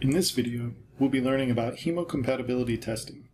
In this video, we'll be learning about hemocompatibility testing.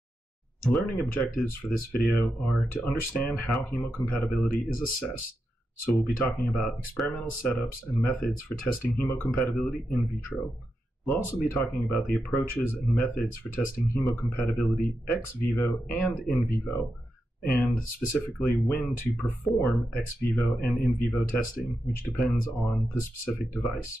The learning objectives for this video are to understand how hemocompatibility is assessed. So we'll be talking about experimental setups and methods for testing hemocompatibility in vitro. We'll also be talking about the approaches and methods for testing hemocompatibility ex vivo and in vivo, and specifically when to perform ex vivo and in vivo testing, which depends on the specific device.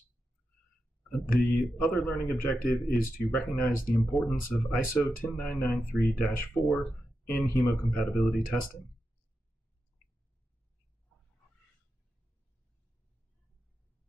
The other learning objective is to recognize the importance of ISO 10993-4 in hemocompatibility testing.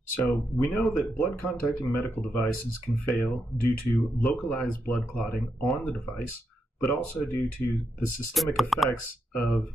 So we know that blood contacting medical devices can fail due to localized blood clotting on the device, but also due to the systemic effects of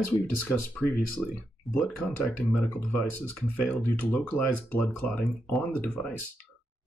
As we've discussed previously, blood contacting medical devices can fail due to localized blood clotting on the device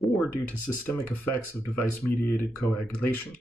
or due to systemic effects of device mediated coagulation,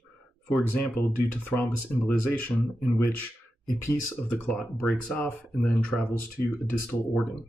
for example, due to thrombus embolization, in which a piece of the clot breaks off and then travels to a distal organ.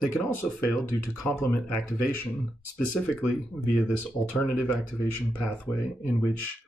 They can also fail due to complement activation, specifically via this alternative activation pathway in which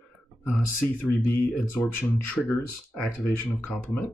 uh, C3b adsorption triggers activation of complement,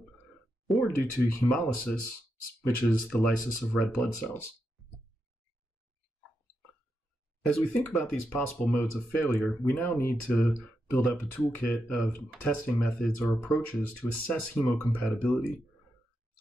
or due to hemolysis, which is the lysis of red blood cells. As we think about these possible modes of failure, we now need to build up a toolkit of testing methods or approaches to assess hemocompatibility.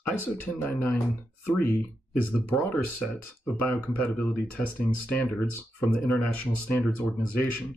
ISO 10993 is the broader set of biocompatibility testing standards from the International Standards Organization,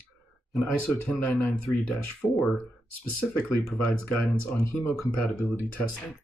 and ISO 10993-4 specifically provides guidance on hemocompatibility testing.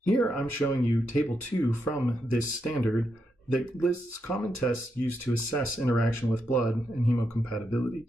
Here I'm showing you Table 2 from this standard that lists common tests used to assess interaction with blood and hemocompatibility.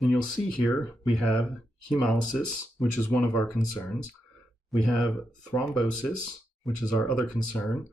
And you'll see here we have hemolysis, which is one of our concerns. We have thrombosis, which is our other concern.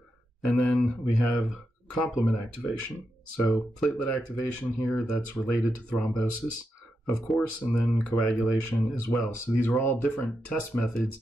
And then we have complement activation. So platelet activation here, that's related to thrombosis, of course, and then coagulation as well. So these are all different test methods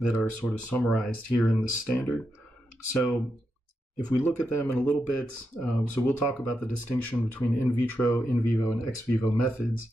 that are sort of summarized here in the standard. So if we look at them in a little bit, uh, so we'll talk about the distinction between in vitro, in vivo, and ex vivo methods.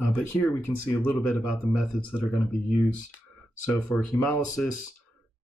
Uh, but here we can see a little bit about the methods that are going to be used. So for hemolysis,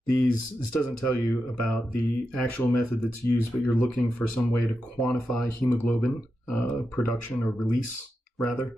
these this doesn't tell you about the actual method that's used, but you're looking for some way to quantify hemoglobin uh, production or release, rather.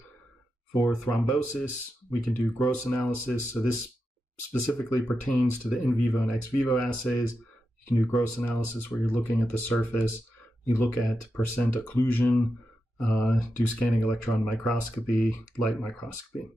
For thrombosis, we can do gross analysis. So this specifically pertains to the in vivo and ex vivo assays. You can do gross analysis where you're looking at the surface. You look at percent occlusion, uh, do scanning electron microscopy, light microscopy.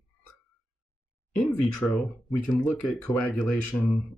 In vitro, we can look at coagulation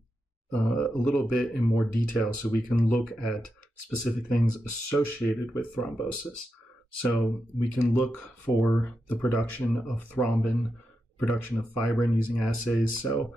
uh, a little bit in more detail so we can look at specific things associated with thrombosis. So we can look for the production of thrombin, production of fibrin using assays. So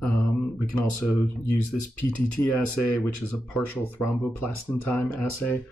um, we can also use this PTT assay, which is a partial thromboplastin time assay,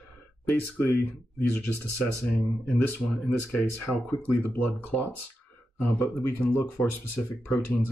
basically these are just assessing in this one in this case how quickly the blood clots uh, but we can look for specific proteins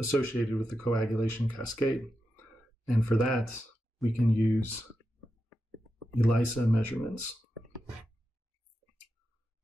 associated with the coagulation cascade and for that we can use ELISA measurements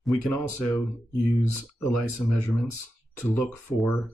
we can also use ELISA measurements to look for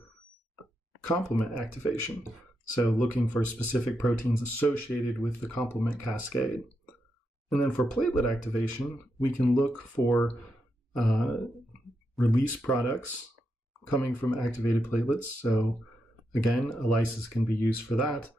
complement activation so looking for specific proteins associated with the complement cascade and then for platelet activation, we can look for uh, release products coming from activated platelets. So again, ELISAs can be used for that.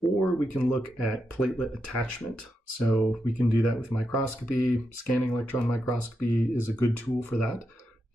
Or we can look at platelet attachment. So we can do that with microscopy. Scanning electron microscopy is a good tool for that.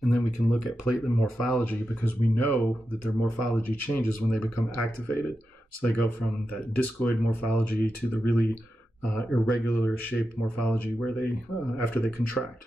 And then we can look at platelet morphology because we know that their morphology changes when they become activated. So they go from that discoid morphology to the really uh, irregular shaped morphology where they uh, after they contract.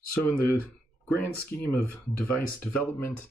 So in the grand scheme of device development,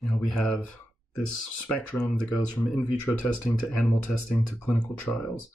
you know, we have this spectrum that goes from in vitro testing to animal testing to clinical trials.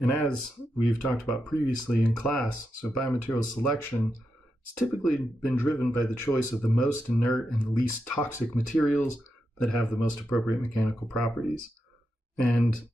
And as we've talked about previously in class, so biomaterial selection has typically been driven by the choice of the most inert and least toxic materials that have the most appropriate mechanical properties. And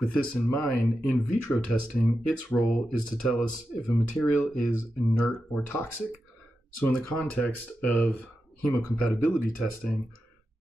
with this in mind, in vitro testing, its role is to tell us if a material is inert or toxic. So, in the context of hemocompatibility testing,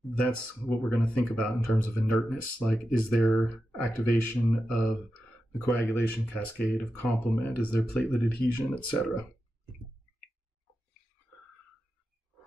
that's what we're going to think about in terms of inertness. Like, is there activation of the coagulation cascade of complement? Is there platelet adhesion, etc.?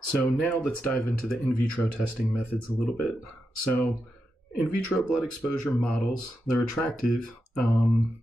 So now let's dive into the in vitro testing methods a little bit. So in vitro blood exposure models, they're attractive um,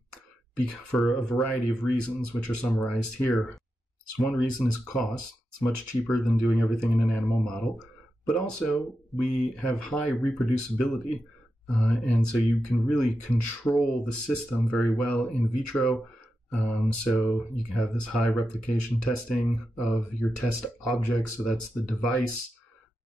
for a variety of reasons, which are summarized here. So one reason is cost. It's much cheaper than doing everything in an animal model. But also, we have high reproducibility. Uh, and so you can really control the system very well in vitro. Um, so you can have this high replication testing of your test object. So that's the device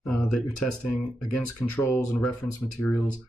uh, that you're testing against controls and reference materials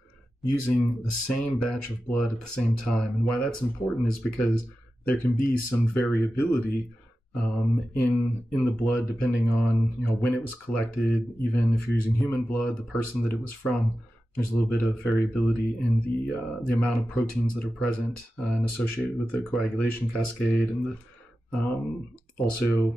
using the same batch of blood at the same time. And why that's important is because there can be some variability um, in in the blood depending on you know when it was collected. Even if you're using human blood, the person that it was from, there's a little bit of variability in the uh, the amount of proteins that are present uh, and associated with the coagulation cascade, and the um, also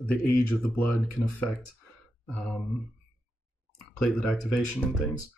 the age of the blood can affect um, platelet activation and things.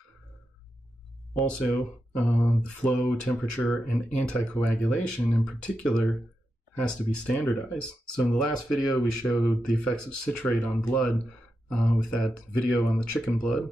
Also, uh, the flow, temperature, and anticoagulation in particular has to be standardized. So in the last video, we showed the effects of citrate on blood uh, with that video on the chicken blood.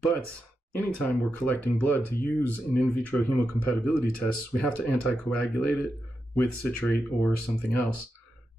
But anytime we're collecting blood to use in in vitro hemocompatibility tests, we have to anticoagulate it with citrate or something else.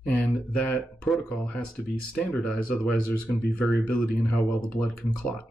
And that protocol has to be standardized, otherwise there's going to be variability in how well the blood can clot.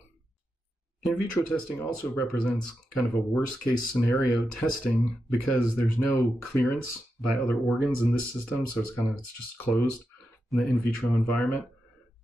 In vitro testing also represents kind of a worst case scenario testing because there's no clearance by other organs in this system. So it's kind of, it's just closed in the in vitro environment.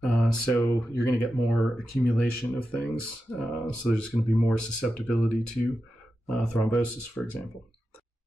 Uh, so you're going to get more accumulation of things. Uh, so there's going to be more susceptibility to uh, thrombosis, for example.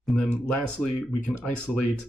And then lastly, we can isolate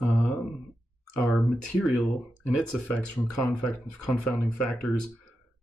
um, our material and its effects from confounding factors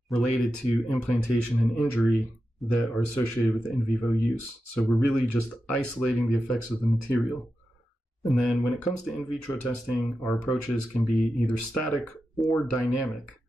related to implantation and injury that are associated with in vivo use. So we're really just isolating the effects of the material. And then when it comes to in vitro testing, our approaches can be either static or dynamic.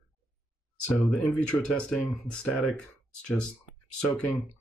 So the in vitro testing, static, it's just soaking.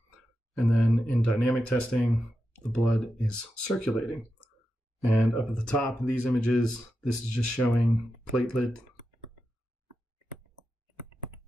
And then in dynamic testing, the blood is circulating. And up at the top of these images, this is just showing platelet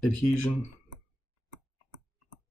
adhesion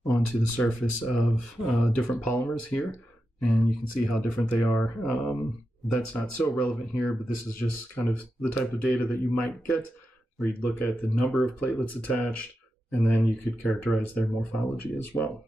onto the surface of uh, different polymers here. And you can see how different they are. Um, that's not so relevant here, but this is just kind of the type of data that you might get where you'd look at the number of platelets attached, and then you could characterize their morphology as well.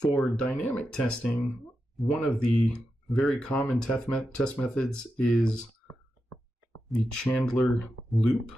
For dynamic testing, one of the very common test methods is the Chandler loop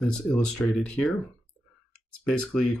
that's illustrated here. It's basically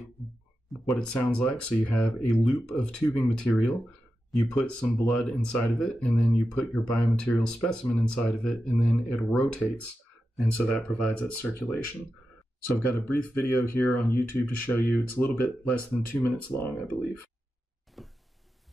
what it sounds like. So you have a loop of tubing material, you put some blood inside of it, and then you put your biomaterial specimen inside of it, and then it rotates. And so that provides that circulation. So I've got a brief video here on YouTube to show you. It's a little bit less than two minutes long, I believe.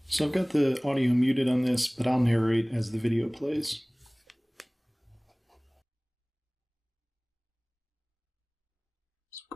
So I've got the audio muted on this, but I'll narrate as the video plays.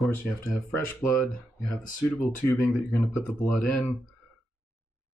Course, you have to have fresh blood. You have the suitable tubing that you're going to put the blood in.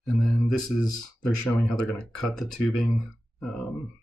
And then this is, they're showing how they're going to cut the tubing. Um,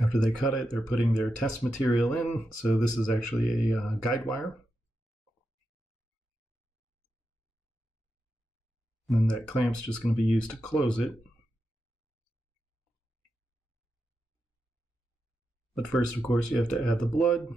after they cut it, they're putting their test material in. So this is actually a uh, guide wire. And then that clamp's just going to be used to close it. But first, of course, you have to add the blood.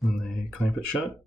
And they clamp it shut.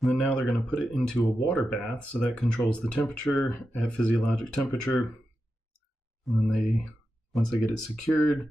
And then now they're going to put it into a water bath, so that controls the temperature at physiologic temperature. And then they, once they get it secured,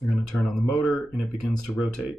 they're going to turn on the motor and it begins to rotate.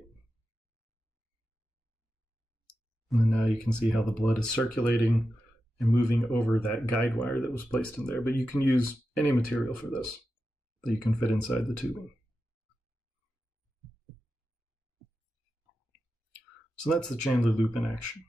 And then now you can see how the blood is circulating and moving over that guide wire that was placed in there. But you can use any material for this that you can fit inside the tubing. So that's the Chandler loop in action.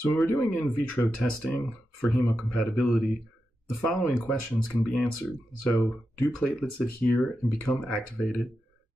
So when we're doing in vitro testing for hemocompatibility, the following questions can be answered. So do platelets adhere and become activated?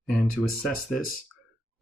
And to assess this,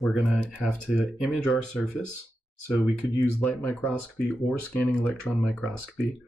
we're going to have to image our surface. So we could use light microscopy or scanning electron microscopy.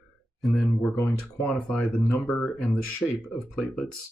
And then we're going to quantify the number and the shape of platelets.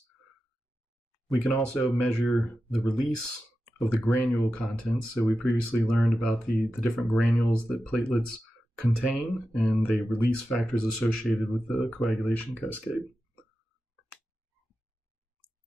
We can also measure the release of the granule contents. So we previously learned about the, the different granules that platelets contain, and they release factors associated with the coagulation cascade.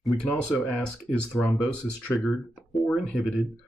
We can also ask, is thrombosis triggered or inhibited?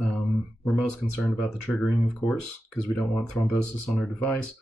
Um, we're most concerned about the triggering, of course, because we don't want thrombosis on our device.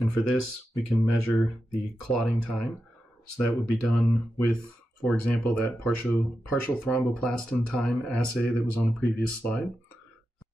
And for this, we can measure the clotting time. So that would be done with, for example, that partial, partial thromboplastin time assay that was on the previous slide.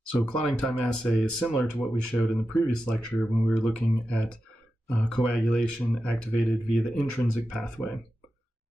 So clotting time assay is similar to what we showed in the previous lecture when we were looking at uh, coagulation activated via the intrinsic pathway.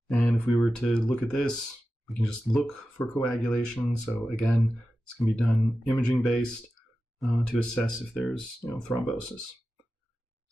And if we were to look at this, we can just look for coagulation. So again, this can be done imaging based uh, to assess if there's you know, thrombosis.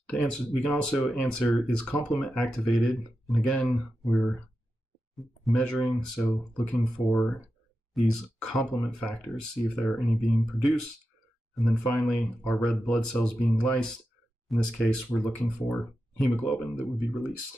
To answer, we can also answer is complement activated, and again we're measuring, so looking for these complement factors, see if there are any being produced. And then finally, are red blood cells being lysed? In this case, we're looking for hemoglobin that would be released.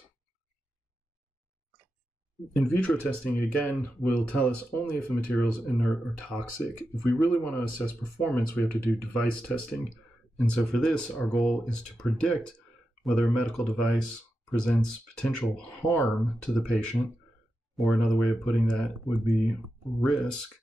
In vitro testing, again, will tell us only if the materials inert or toxic. If we really want to assess performance, we have to do device testing. And so for this, our goal is to predict whether a medical device presents potential harm to the patient or another way of putting that would be risk.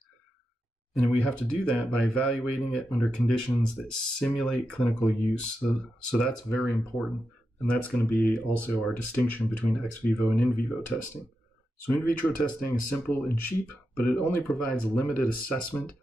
And we have to do that by evaluating it under conditions that simulate clinical use. So, so that's very important. And that's going to be also our distinction between ex vivo and in vivo testing. So in vitro testing is simple and cheap, but it only provides limited assessment.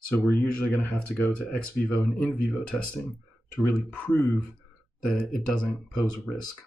So we're usually going to have to go to ex vivo and in vivo testing to really prove that it doesn't pose a risk.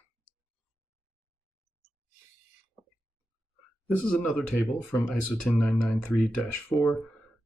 This is another table from ISO 10993-4.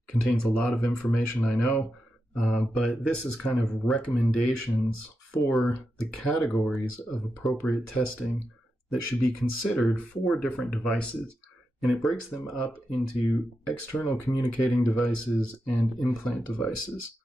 Contains a lot of information, I know, uh, but this is kind of recommendations for the categories of appropriate testing that should be considered for different devices. And it breaks them up into external communicating devices and implant devices.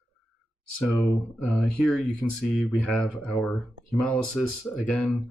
So uh, here you can see we have our hemolysis again,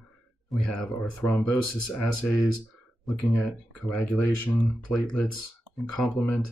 we have our thrombosis assays, looking at coagulation, platelets, and complement.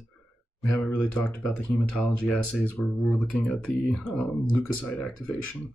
We haven't really talked about the hematology assays where we're looking at the um, leukocyte activation,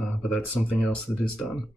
uh, but that's something else that is done.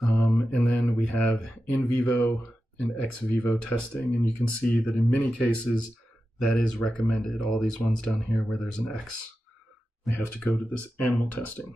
Um, and then we have in vivo and ex vivo testing, and you can see that in many cases that is recommended. All these ones down here where there's an X, we have to go to this animal testing.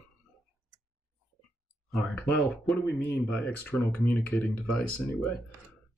All right, well, what do we mean by external communicating device anyway?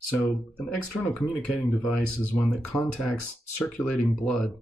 So an external communicating device is one that contacts circulating blood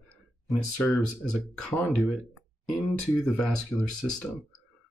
and it serves as a conduit into the vascular system.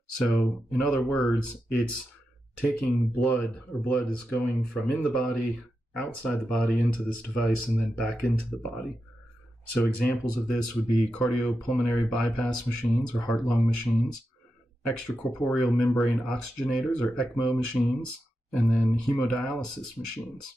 So in other words, it's taking blood or blood is going from in the body outside the body into this device and then back into the body. So examples of this would be cardiopulmonary bypass machines or heart-lung machines, extracorporeal membrane oxygenators or ECMO machines, and then hemodialysis machines.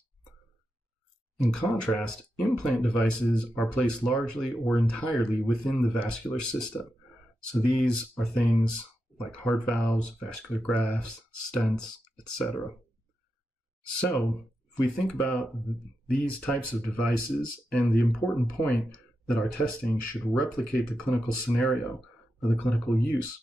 In contrast, implant devices are placed largely or entirely within the vascular system. So these are things like heart valves, vascular grafts, stents, etc. So if we think about these types of devices and the important point that our testing should replicate the clinical scenario or the clinical use,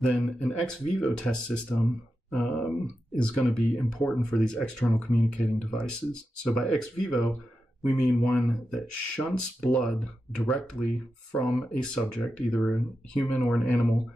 then an ex vivo test system um, is going to be important for these external communicating devices. So by ex vivo, we mean one that shunts blood directly from a subject, either a human or an animal,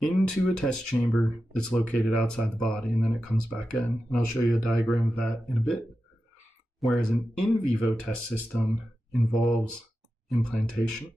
into a test chamber that's located outside the body, and then it comes back in. And I'll show you a diagram of that in a bit. Whereas an in vivo test system involves implantation.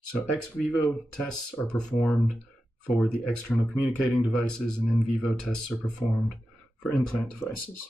So ex vivo tests are performed for the external communicating devices, and in vivo tests are performed for implant devices.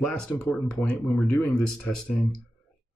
Last important point when we're doing this testing,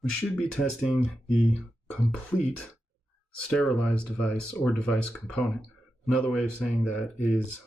we should be testing the complete sterilized device or device component. Another way of saying that is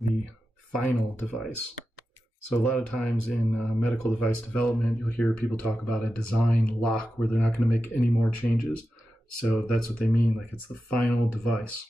the final device. So a lot of times in uh, medical device development, you'll hear people talk about a design lock where they're not going to make any more changes. So that's what they mean, like it's the final device.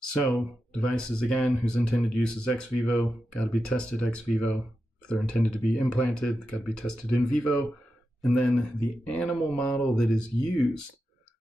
So devices, again, whose intended use is ex vivo, got to be tested ex vivo. If they're intended to be implanted, got to be tested in vivo. And then the animal model that is used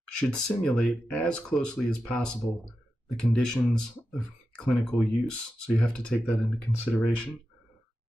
should simulate as closely as possible the conditions of clinical use. So you have to take that into consideration.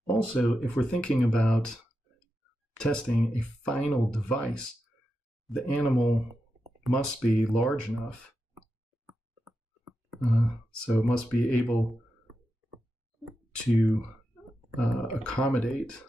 Also, if we're thinking about testing a final device, the animal must be large enough uh, so it must be able to uh, accommodate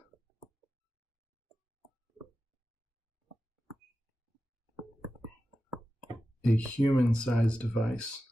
a human-sized device.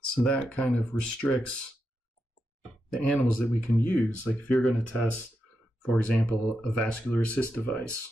So that kind of restricts the animals that we can use. Like if you're going to test for example, a vascular assist device.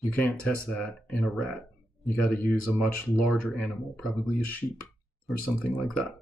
You can't test that in a rat. You got to use a much larger animal, probably a sheep or something like that.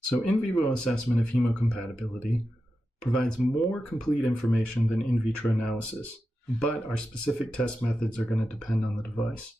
So in vivo assessment of hemocompatibility provides more complete information than in vitro analysis, but our specific test methods are going to depend on the device.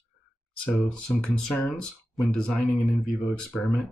So some concerns when designing an in vivo experiment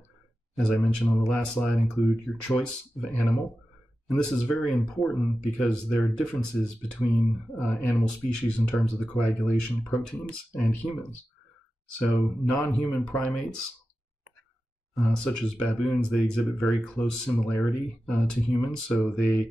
as I mentioned on the last slide, include your choice of animal. And this is very important because there are differences between uh, animal species in terms of the coagulation proteins and humans. So non-human primates, uh, such as baboons, they exhibit very close similarity uh, to humans. So they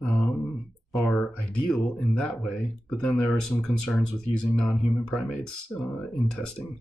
um, are ideal in that way. But then there are some concerns with using non-human primates uh, in testing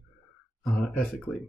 uh, ethically.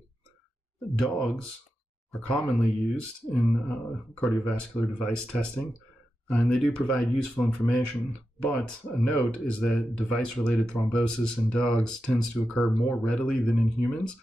Dogs are commonly used in uh, cardiovascular device testing, and they do provide useful information. But a note is that device related thrombosis in dogs tends to occur more readily than in humans.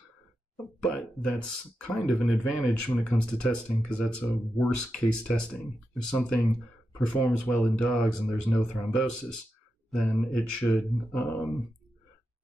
But that's kind of an advantage when it comes to testing because that's a worst case testing. If something performs well in dogs and there's no thrombosis, then it should um,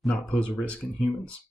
not pose a risk in humans.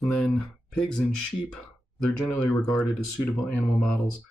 And then pigs and sheep they're generally regarded as suitable animal models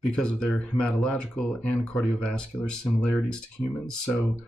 because of their hematological and cardiovascular similarities to humans. So,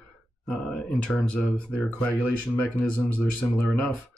uh, in terms of their coagulation mechanisms, they're similar enough.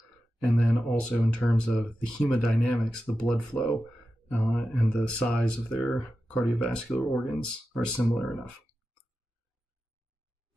And then also in terms of the hemodynamics, the blood flow, uh, and the size of their cardiovascular organs are similar enough.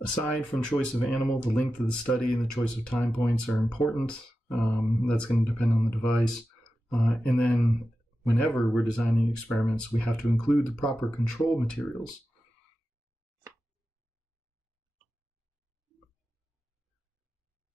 Aside from choice of animal, the length of the study and the choice of time points are important. Um, that's going to depend on the device. Uh, and then whenever we're designing experiments, we have to include the proper control materials.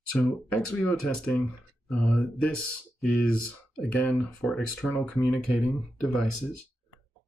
So ex vivo testing, uh, this is again for external communicating devices.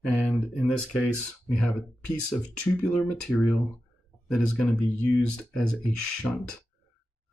And in this case, we have a piece of tubular material that is going to be used as a shunt.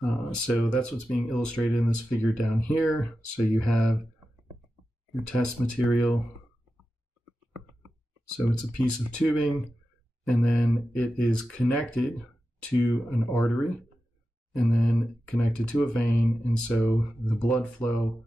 Uh, so that's what's being illustrated in this figure down here. So you have your test material. So it's a piece of tubing and then it is connected to an artery and then connected to a vein. And so the blood flow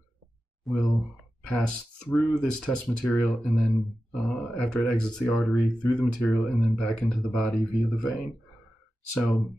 will pass through this test material and then uh, after it exits the artery through the material and then back into the body via the vein. So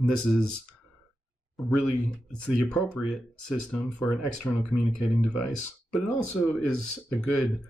this is really it's the appropriate system for an external communicating device, but it also is a good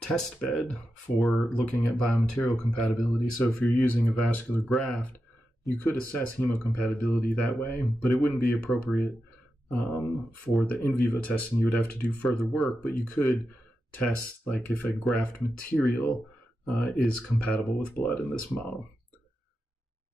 test bed for looking at biomaterial compatibility. So if you're using a vascular graft, you could assess hemocompatibility that way, but it wouldn't be appropriate um, for the in vivo testing. You would have to do further work, but you could test like if a graft material uh, is compatible with blood in this model.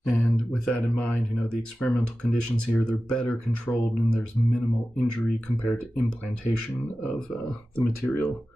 And with that in mind, you know, the experimental conditions here, they're better controlled and there's minimal injury compared to implantation of uh, the material.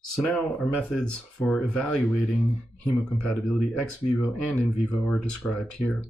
So now our methods for evaluating hemocompatibility ex vivo and in vivo are described here.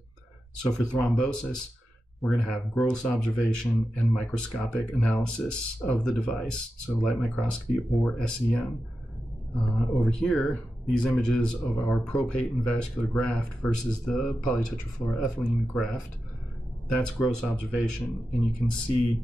So for thrombosis, we're going to have gross observation and microscopic analysis of the device, so light microscopy or SEM. Uh, over here, these images of our Propaten vascular graft versus the polytetrafluoroethylene graft, that's gross observation, and you can see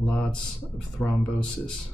lots of thrombosis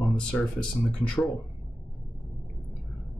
on the surface in the control.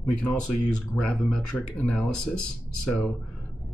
We can also use gravimetric analysis. So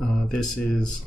uh, this is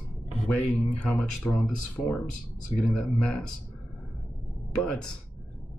weighing how much thrombus forms, so getting that mass. But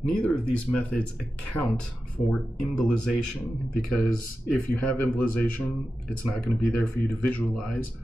neither of these methods account for embolization because if you have embolization, it's not going to be there for you to visualize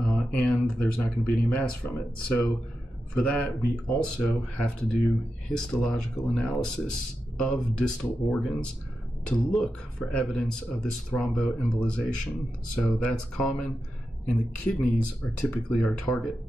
uh, and there's not going to be any mass from it. So for that, we also have to do histological analysis of distal organs to look for evidence of this thromboembolization. So that's common and the kidneys are typically our target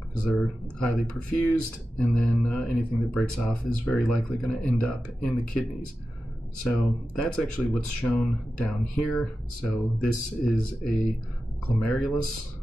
because they're highly perfused and then uh, anything that breaks off is very likely going to end up in the kidneys. So that's actually what's shown down here. So this is a glomerulus.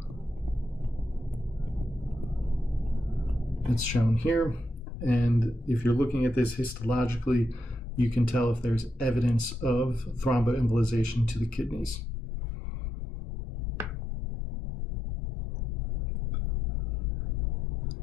It's shown here. And if you're looking at this histologically, you can tell if there's evidence of thromboembolization to the kidneys.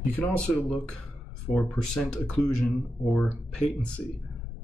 You can also look for percent occlusion or patency.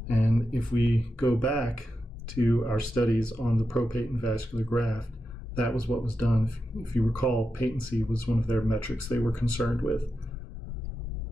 And if we go back to our studies on the Propaten vascular graft, that was what was done. If, you recall, patency was one of their metrics they were concerned with.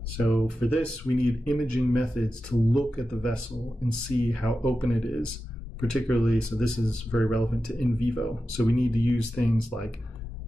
So for this, we need imaging methods to look at the vessel and see how open it is, particularly, so this is very relevant to in vivo. So we need to use things like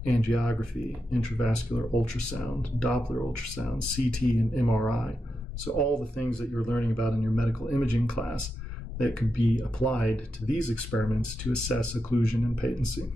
angiography, intravascular ultrasound, Doppler ultrasound, CT, and MRI. So all the things that you're learning about in your medical imaging class that could be applied to these experiments to assess occlusion and patency.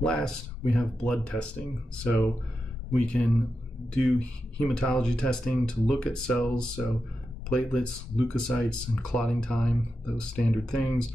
Last, we have blood testing. So we can do hematology testing to look at cells, so platelets, leukocytes, and clotting time, those standard things.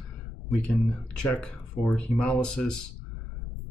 We can check for hemolysis,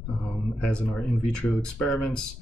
um, as in our in vitro experiments.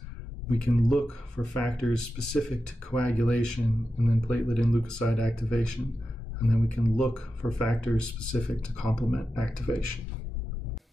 We can look for factors specific to coagulation and then platelet and leukocyte activation. And then we can look for factors specific to complement activation.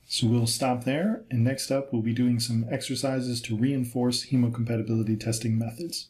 So we'll stop there, and next up we'll be doing some exercises to reinforce hemocompatibility testing methods.